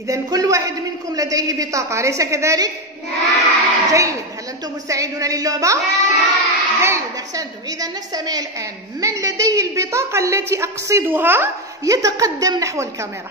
إذا كل واحد منكم لديه بطاقة أليس كذلك؟ نعم. جيد. هل أنتم مستعدون للعبة؟ نعم. جيد. أحسنتم. إذا نستمع الآن. من لديه البطاقة التي أقصدها يتقدم نحو الكاميرا.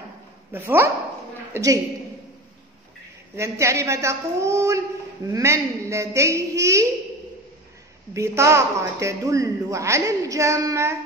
مفهوم؟ جيد. إذا التعريفة تقول من لديه بطاقة تدل على الجمع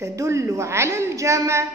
تدل على الجمع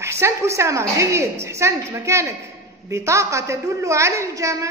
أحسنت أسامة جيد. أحسنت مكانك. بطاقة تدل على الجمع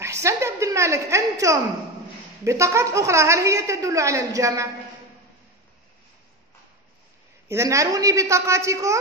أحسنت عبد الملك. أنتم بطاقات أخرى هل هي تدل على الجمع إذا أروني بطاقاتكم.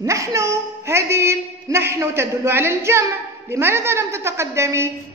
نحن هذه نحن تدل على الجمع لماذا لم تتقدمي؟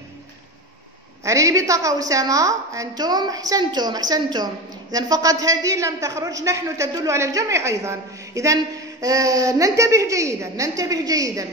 أريني بطاقة أسامة. أنتم أحسنتم أحسنتم. إذا فقط هذه لم تخرج نحن تدل على الجمع أيضا. إذا آه ننتبه جيدا ننتبه جيدا.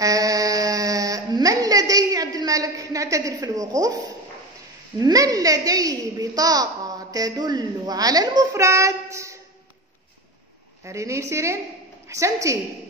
آه من لديه عبد الملك؟ نعتذر في الوقوف. من لديه بطاقة تدل على المفرد؟ أريني سيرين. أحسنتي.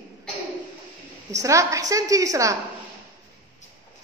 إسراء أحسنتي إسراء.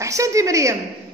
أحسنتي مريم.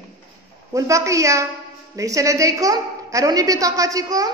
والبقية ليس لديكم؟ أروني بطاقتكم؟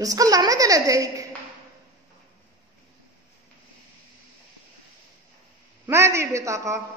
رزق الله ماذا لديك؟ ما هذه البطاقة؟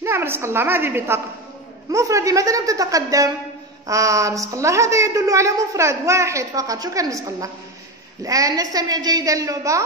نعم رزق الله ما هذه البطاقة؟ مفرد لماذا لم تتقدم؟ آه رزق الله هذا يدل على مفرد واحد فقط. شكرا رزق الله. الآن نستمع جيدا اللعبة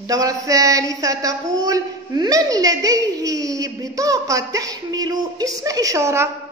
الدورة الثالثة تقول من لديه بطاقة تحمل اسم إشارة؟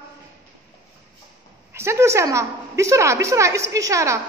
أحسنت أسامة. بسرعة بسرعة اسم إشارة.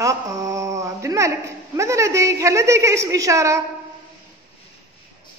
آه آه عبد الملك. ماذا لديك؟ هل لديك اسم إشارة؟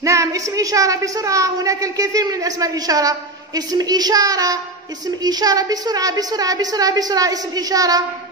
نعم اسم إشارة بسرعة. هناك الكثير من الأسماء الإشارة اسم إشارة اسم إشارة بسرعة بسرعة بسرعة بسرعة اسم إشارة.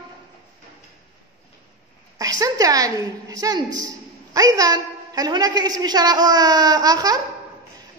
أحسنت علي أحسنت. أيضا هل هناك اسم إشارة آخر؟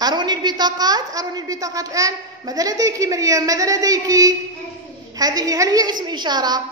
أروني البطاقات أروني البطاقات الآن. ماذا لديك مريم؟ ماذا لديك؟ هذه هل هي اسم إشارة؟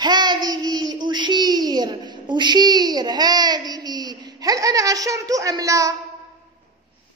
هذه أشير أشير هذه. هل أنا أشرت أم لا؟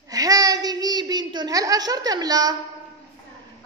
هذه بنت هل أشرت أم لا؟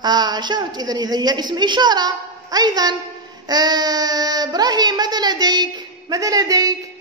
آه أشرت. إذا هي اسم إشارة. أيضا آه إبراهيم ماذا لديك؟ ماذا لديك؟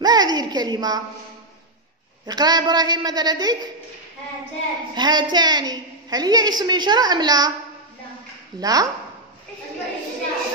ما هذه الكلمة؟ اقرأ إبراهيم ماذا لديك؟ هاتان. هاتان. هل هي اسم إشارة أم لا؟ لا. لا؟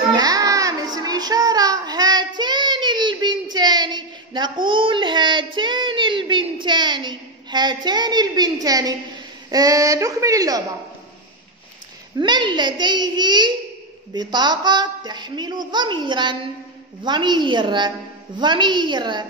نعم اسم إشارة. هاتان البنتان. نقول هاتان البنتان. هاتان البنتان. آه نكمل اللعبة. من لديه بطاقة تحمل ضميرا. ضمير. ضمير.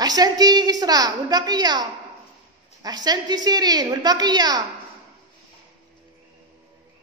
أحسنتي إسراء والبقية. أحسنتي سيرين والبقية.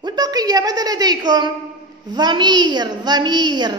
والبقية ماذا لديكم؟ ضمير. ضمير.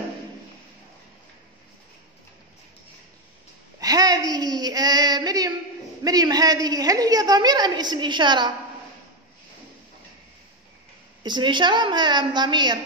هذه آه مريم مريم هذه هل هي ضمير أم اسم إشارة؟ اسم إشارة أم ضمير.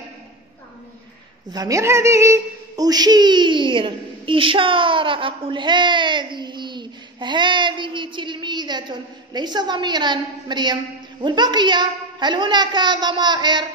ضمير هذه؟ أشير. إشارة أقول هذه. هذه تلميذة. ليس ضميرا مريم. والبقية؟ هل هناك ضمائر؟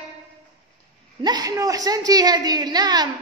نحن أحسنتي هذه. نعم.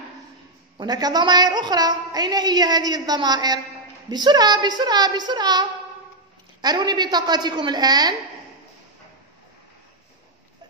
هناك ضمائر أخرى. أين هي هذه الضمائر؟ بسرعة بسرعة بسرعة. أروني بطاقتكم الآن.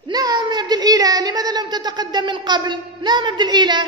نعم يا عبد الإله لماذا لم تتقدم من قبل؟ نعم عبد الإله.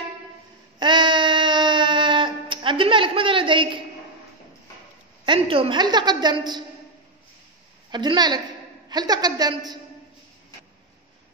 آه عبد الملك ماذا لديك؟ أنتم هل تقدمت؟ عبد الملك هل تقدمت؟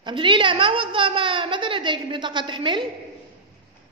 عبد الإله ما هو ما ماذا لديك بطاقة تحمل؟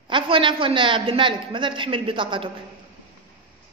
عفوا عفوا عبد الملك ماذا تحمل بطاقتك؟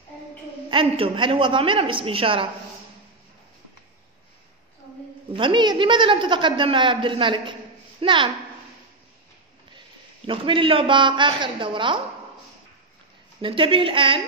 أنتم. أنتم هل هو ضمير أم اسم إشارة؟ ضمير لماذا لم تتقدم يا عبد الملك؟ نعم. نكمل اللعبة آخر دورة. ننتبه الآن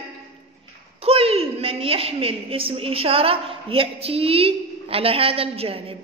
كل من يحمل اسم إشارة يأتي على هذا الجانب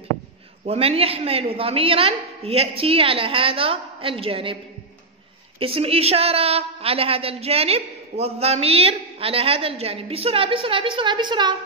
ومن يحمل ضميرا يأتي على هذا الجانب. اسم إشارة على هذا الجانب والضمير على هذا الجانب. بسرعة بسرعة بسرعة بسرعة.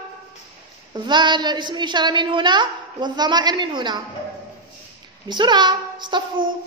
اسم إشارة من هنا والضمائر من هنا. بسرعة اصطفوا.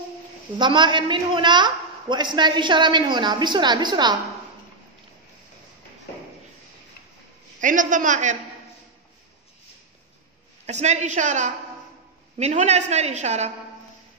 الضمائر من هنا واسماء الإشارة من هنا. بسرعة بسرعة. أين الضمائر؟ أسماء الإشارة. من هنا أسماء الإشارة.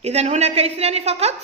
إذا هناك اثنان فقط.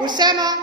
أسامة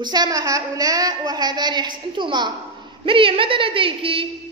أسامة هؤلاء وهذان أحسنتما. مريم ماذا لديك؟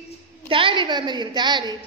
تعالي بقى مريم تعالي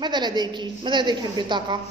ماذا لديك؟ ماذا لديك في البطاقة؟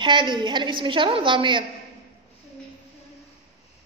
هذه هل اسم إشارة ضمير؟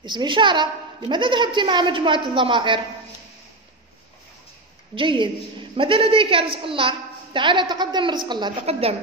اسم إشارة لماذا ذهبت مع مجموعة الضمائر؟ جيد ماذا لديك يا رزق الله؟ تعال تقدم رزق الله تقدم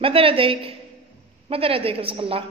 ماذا لديك؟ ماذا لديك رزق الله؟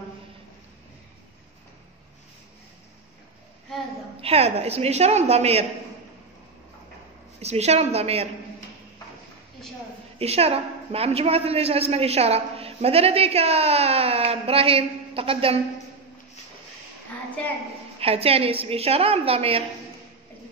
هذا هذا اسم إشارة ضمير؟ اسم إشارة ضمير؟ إشارة. إشارة. مع مجموعة اسماء الإشارة ماذا لديك إبراهيم؟ تقدم. هاتان. هاتان. اسم إشارة أم ضمير؟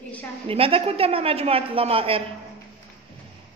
إشارة. لماذا كنت مع مجموعة الضمائر؟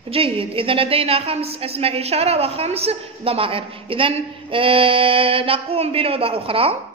جيد. إذا لدينا خمس أسماء إشارة وخمس ضمائر. إذا آه نقوم بلعبة أخرى.